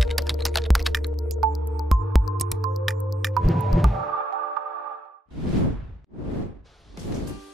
Thank you.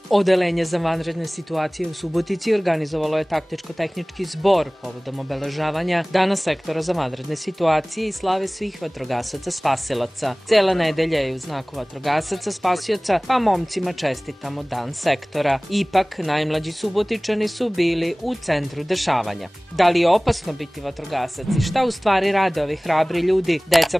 Odelenje za vanredne situacije u Subotici organizovalo je taktičko-tehnički zbor povodom obeležavanja Dana sektora za vanredne situacije i slave svih vatrogasaca spasilaca. Cela nedelja je u znaku vatrogasaca spasioca, pa momcima čestitamo Dan sektora. Ipak, najmlađi subotičani su bili u centru dešavanja. Da li je opasno biti vatrogasac i šta u stvari rade ovi hrabri ljudi? Deca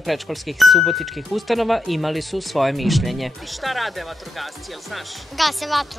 predškolskih subotičkih ustanova imali su svoje mišljenje. Šta rade vatrogasci, jel znaš? Gase vatru,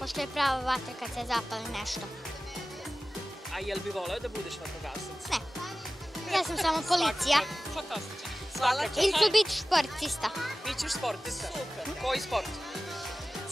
pošto je prava vatra kad se zapali nešto. A jel bi voleo da budeš vatrogasac? Ne, ja sam samo policija. Fantastično. Svaka Ili ću biti športista. Bićeš sportista. Super. Koji sport?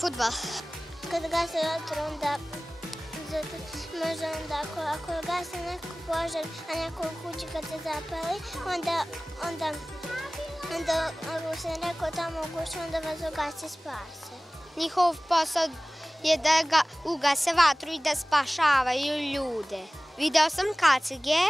Futbal. Kad gase vatru, onda zato možda onda ako, ako gase neko požar, a neko u kući kad se zapali, onda, onda, onda ako se neko tamo uguši, onda vas ugasi spase. Njihov posao je da ga ugase vatru i da spašavaju ljude. Video sam kacige,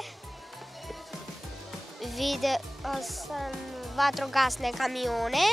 video sam vatrogasne kamione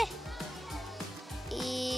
i,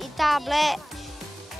i table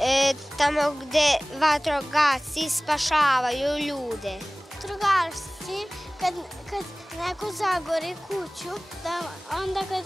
e, tamo gde vatrogasci spašavaju ljude. Vatrogasci, kad, kad neko zagori kuću, da, onda kad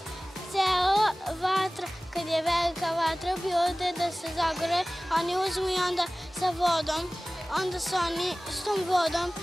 cela vatra, kad je velika vatra, bi ode da se zagore, oni uzmu i onda sa vodom, onda se oni s tom vodom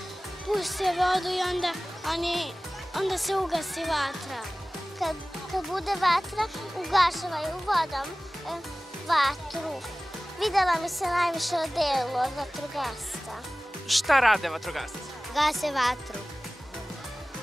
puste vodu i onda, oni, onda se ugasi vatra. Kad, kad bude vatra, ugašavaju vodom e, vatru. Videla mi se najviše o delu od vatrogasta. Šta rade vatrogasci? Gase vatru.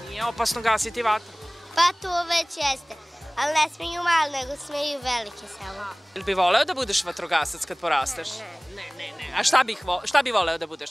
Nije opasno gasiti vatru. Pa to već jeste. Ali ne smiju malo, nego smeju velike samo. Jel bi voleo da budeš vatrogasac kad porasteš? Ne, ne, ne. A šta, bih vo, šta bi voleo da budeš?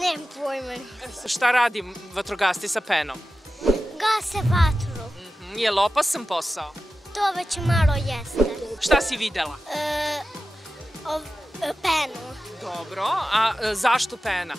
Nemam pojma. Šta radi vatrogasci sa penom? Gase vatru. Mhm, Je li opasan posao? To već malo jeste. Šta si videla? E, ov, e, penu. Dobro, a e, zašto pena?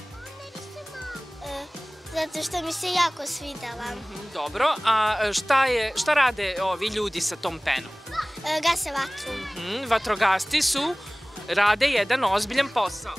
Zato što mi se jako svidela. Mhm, Dobro, a e, šta, je, šta rade ovi ljudi sa tom penom? E, gase vatru. Mhm, vatrogasci su, rade jedan ozbiljan posao.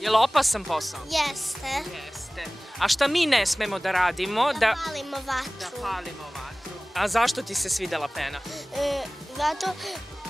Je li opasan posao? Jeste. Jeste. A šta mi ne smemo da radimo? Da, Palimo da vatru. palimo vatru. A zašto ti se svidela pena? E, zato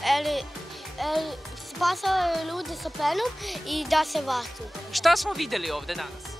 jer, jer spasava ljude sa penom i da se vatru. Šta smo videli ovde danas?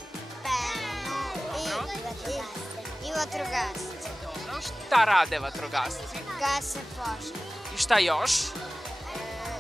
I, vatrogasci. Dobro, šta rade vatrogasci? Gase požar. I šta još?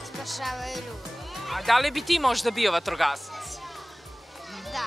Spašavaju ljude. A da li bi ti možda bio vatrogasac? Da.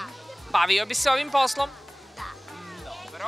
Bavio bi se ovim poslom? Da. Dobro.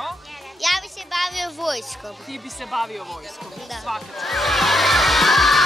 Ja bi se bavio vojskom. Ti bi se bavio vojskom? Da. Svaka čast.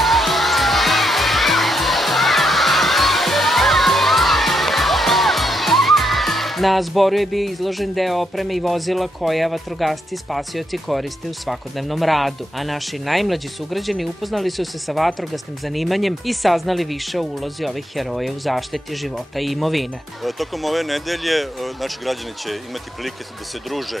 Na zboru je bio izložen deo opreme i vozila koja vatrogasci spasioci koriste u svakodnevnom radu, a naši najmlađi sugrađani upoznali su se sa vatrogasnim zanimanjem i saznali više o ulozi ovih heroja u zaštiti života i imovine. E, Tokom ove nedelje e, naši građani će imati prilike da se druže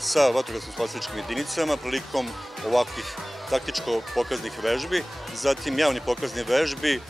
sa vatrogasnim spasilačkim jedinicama prilikom ovakvih taktičko-pokaznih vežbi, zatim javni pokazni vežbi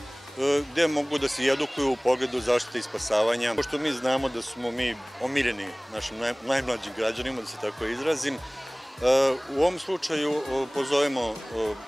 gde mogu da se edukuju u pogledu zaštite i spasavanja. Pošto mi znamo da smo mi omiljeni našim naj, najmlađim građanima, da se tako izrazim, e, u ovom slučaju e, pozovemo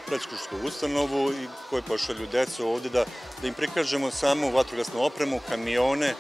predškolsku ustanovu i koji pošalju decu ovde da, da im prikažemo samu vatrogasnu opremu, kamione, e,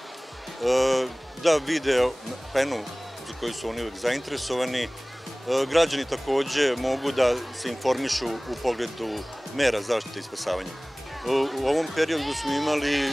da vide penu za koju su oni uvek zainteresovani. E, Građani takođe mogu da se informišu u pogledu mera zaštite i spasavanja. U ovom periodu smo imali, e,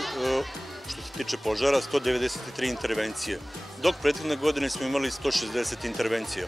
što se tiče požara, 193 intervencije, dok prethodne godine smo imali 160 intervencija.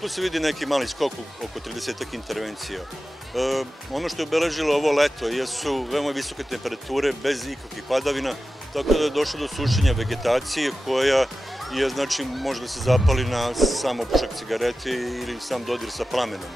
Tu se vidi neki mali skok oko 30 intervencija. E, ono što je obeležilo ovo leto jesu veoma visoke temperature bez ikakvih padavina, tako da je došlo do sušenja vegetacije koja je znači može da se zapali na samo pušak cigarete ili sam dodir sa plamenom.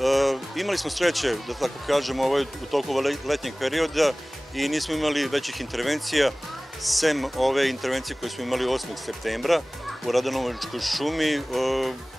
E, imali smo sreće, da tako kažemo, ovaj, u toku letnjeg perioda i nismo imali većih intervencija, sem ove intervencije koje smo imali 8. septembra u Radanovičkoj šumi, e,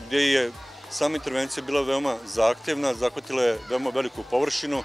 gde je sama intervencija bila veoma zahtevna, zahvatila je veoma veliku površinu, e,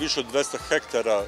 više od 200 hektara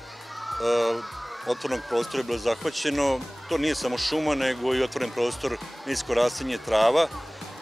otvornog prostora je bilo zahvaćeno. To nije samo šuma, nego i otvoren prostor nisko rastinje trava,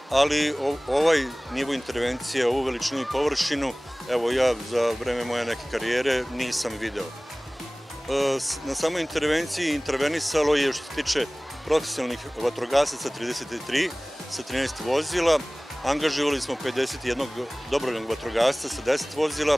ali ovaj nivo intervencije, ovu veličinu i površinu, evo ja za vreme moje neke karijere nisam video. E, na samoj intervenciji intervenisalo je što se tiče profesionalnih vatrogasaca 33 sa 13 vozila, angažovali smo 51 dobrovoljnog vatrogasca sa 10 vozila,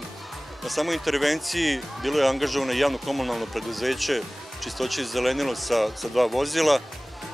Na samoj intervenciji bilo je angažovano javno komunalno preduzeće čistoće i zelenilo sa, sa dva vozila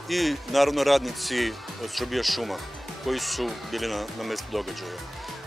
i naravno radnici od Srbija šuma koji su bili na, na mestu događaja.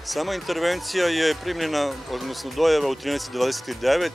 Sama intervencija je primljena, odnosno dojava u 13.29, e,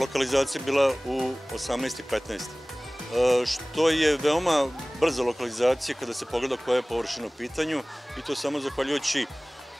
lokalizacija bila u 18.15 e, što je veoma brza lokalizacija kada se pogleda koja je površina u pitanju i to samo zahvaljujući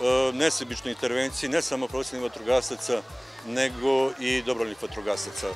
E, nesebičnoj intervenciji ne samo profesionalnih vatrogasaca, nego i dobrovoljnih vatrogasaca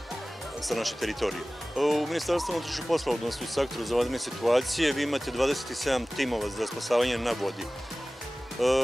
sa naše teritorije. E, u Ministarstvu unutrašnjih poslova, odnosno u sektoru za vanredne situacije, vi imate 27 timova za spasavanje na vodi. E,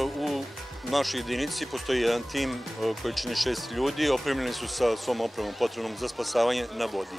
u našoj jedinici postoji jedan tim koji čini šest ljudi, opremljeni su sa svom opremom potrebnom za spasavanje na vodi.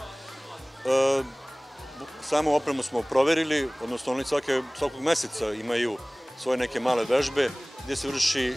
Samo opremu smo proverili, odnosno oni svake, svakog meseca imaju svoje neke male vežbe gde se vrši e,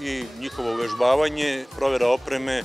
i njihovo uvežbavanje, provera opreme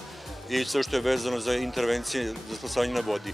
i sve što je vezano za intervencije za spasavanje na vodi. E,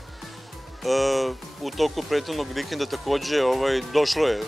u toku prethodnog vikenda takođe ovaj, došlo je e,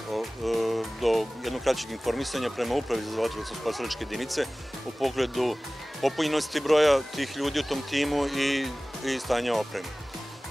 do jednog kraćeg informisanja prema upravi za vatrogasno spasalačke jedinice u pogledu popunjenosti broja tih ljudi u tom timu i, i stanja opreme.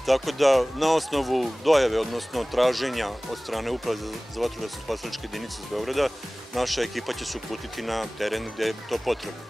Tako da na osnovu dojave, odnosno traženja od strane uprave za vatrogasno spasalačke jedinice iz Beograda, naša ekipa će se uputiti na teren gde je to potrebno.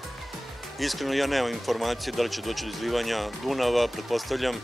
Iskreno ja nemam informacije da li će doći do izlivanja Dunava, pretpostavljam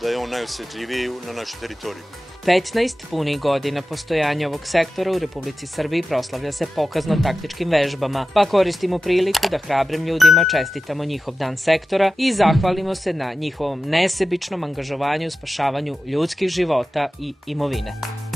da je on najosjetljiviji na našoj teritoriji. 15 punih godina postojanja ovog sektora u Republici Srbiji proslavlja se pokazno taktičkim vežbama, pa koristimo priliku da hrabrim ljudima čestitamo njihov dan sektora i zahvalimo se na njihovom nesebičnom angažovanju u spašavanju ljudskih života i imovine.